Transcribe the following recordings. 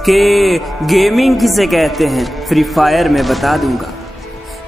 कि गेमिंग किसे कहते हैं? फ्री फायर में बता दूँगा।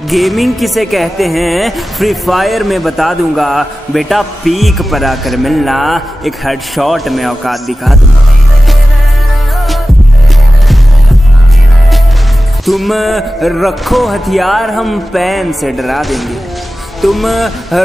गेमिंग किसे कहते हैं? फ्री फायर में बता दूँगा। बेटा, पीक पर आकर मिलना, एक हेडशॉट में औकात दिखा दूँगा। तुम रखो हथियार, हम पैन से डरा देंगे। तुम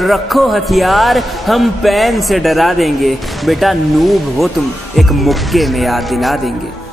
रखो हथियार, हम पैन से डरा देंगे। बेटा, नूब हो तुम, एक मुक्के में याद दिला देंगे।